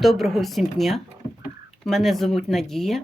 Доброго всім дня! Мене звуть Надія.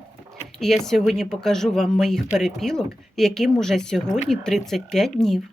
І я сьогодні покажу вам моїх перепілок, яким уже сьогодні 35 днів.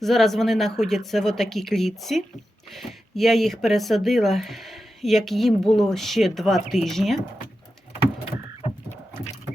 Зараз вони знаходяться в отакій клітці. Я їх пересадила, як їм було ще 2 тижні.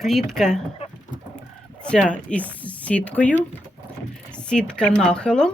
Клітка ця із сіткою, сітка нахилом.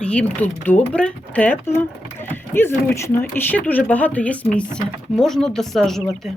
Їм тут добре, тепло і зручно. І ще дуже багато є місця. Можна досаджувати.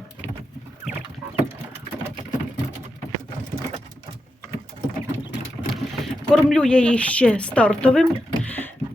Кормлю я їх ще стартовим,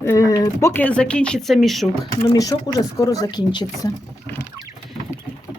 е, поки закінчиться мішок. Ну, мішок уже скоро закінчиться.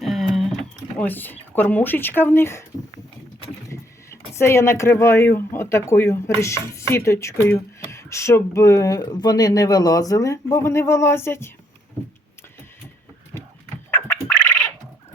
Е, Ось кормушечка в них. Це я накриваю отакою сіточкою, щоб е, вони не вилазили, бо вони вилазять.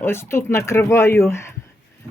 Ось тут накриваю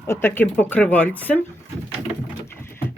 отаким покривальцем,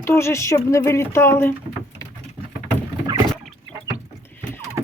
теж щоб не вилітали.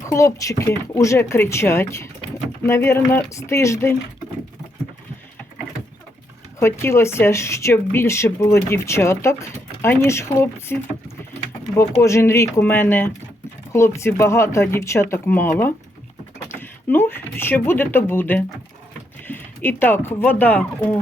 Хлопчики вже кричать, навірно, з тиждень. Хотілося, щоб більше було дівчаток, аніж хлопців, бо кожен рік у мене хлопців багато, а дівчаток мало. Ну, що буде, то буде. І так, вода у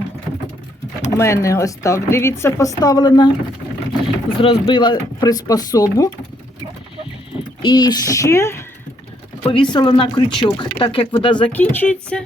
мене ось так, дивіться, поставлена. Зробила приспособу. І ще повісила на крючок, так як вода закінчується.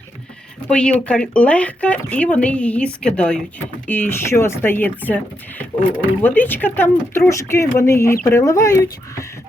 Поїлка легка, і вони її скидають. І що стається? Водичка там трошки, вони її переливають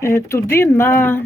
е, туди на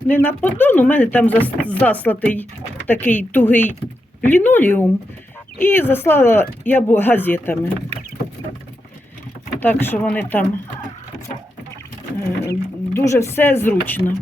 не на поддон, у мене там заслатий такий тугий лінолеум, і заслала я газетами. Так що вони там е, дуже все зручно.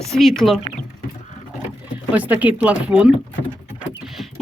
Світло. Ось такий плафон.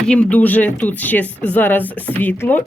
Їм дуже тут ще зараз світло.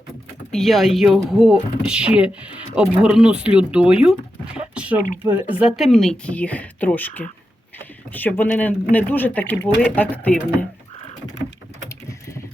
Я його ще обгорну слюдою, щоб затемнити їх трошки, щоб вони не, дуже такі були активні.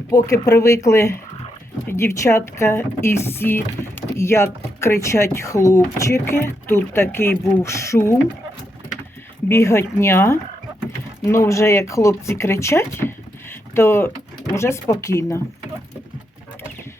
Поки привикли дівчатка і всі, як кричать хлопчики, тут такий був шум, біготня. Ну, вже як хлопці кричать, то вже спокійно.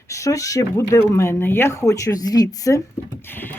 Що ще буде у мене? Я хочу звідси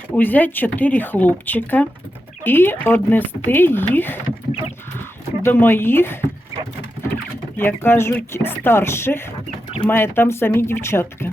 взяти чотири хлопчика і однести їх до моїх, як кажуть, старших. Має там самі дівчатка.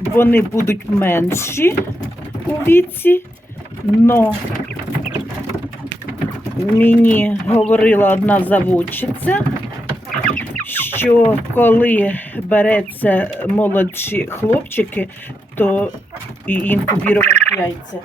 Вони будуть менші у віці, но мені говорила одна заводчиця, що коли береться молодші хлопчики, то і інкубірувати яйця,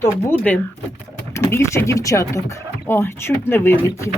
то буде більше дівчаток. О, чуть не вилетів.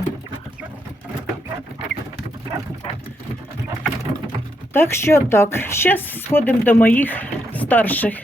Так що так, зараз сходимо до моїх старших.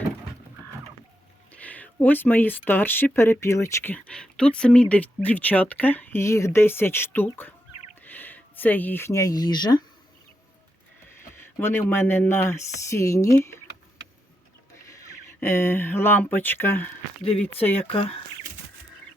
Ось мої старші перепілочки. Тут самі дівчатка, їх 10 штук. Це їхня їжа. Вони в мене на сіні. Е, лампочка, дивіться, яка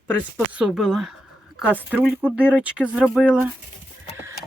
приспособила. Каструльку дирочки зробила.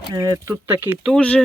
Е, тут такий теж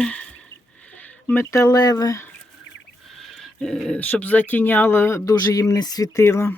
металеве, е, щоб затіняло, дуже їм не світило.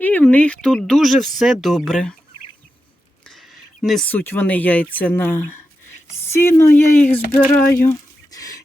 І в них тут дуже все добре. Несуть вони яйця на сіно, я їх збираю.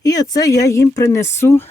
І оце я їм принесу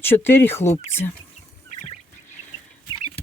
чотири хлопці.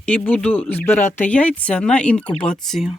І буду збирати яйця на інкубацію.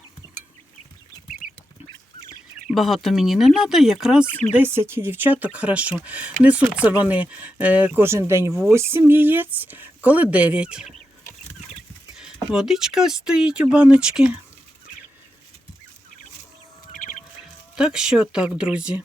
Багато мені не треба, якраз 10 дівчаток хорошо. Несуться вони е, кожен день 8 яєць, коли 9. Водичка ось стоїть у баночці. Так що так, друзі.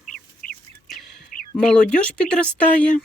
Молодь підростає.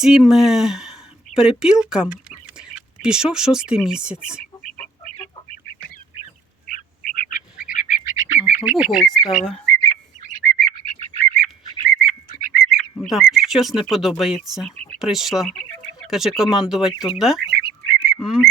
Цим е, перепілкам пішов шостий місяць. в угол стала. Да, щось не подобається. Прийшла. Каже, командувати тут, да? Угу.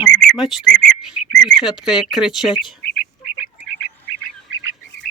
А, бачите, дівчатка як кричать.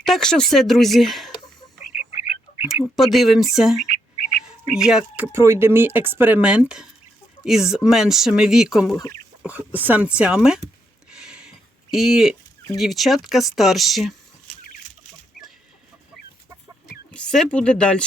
Так що все, друзі. Подивимося, як пройде мій експеримент із меншими віком самцями і дівчатка старші. Все буде далі.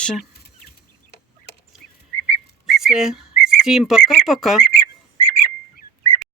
Все. Всім пока-пока.